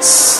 Yes.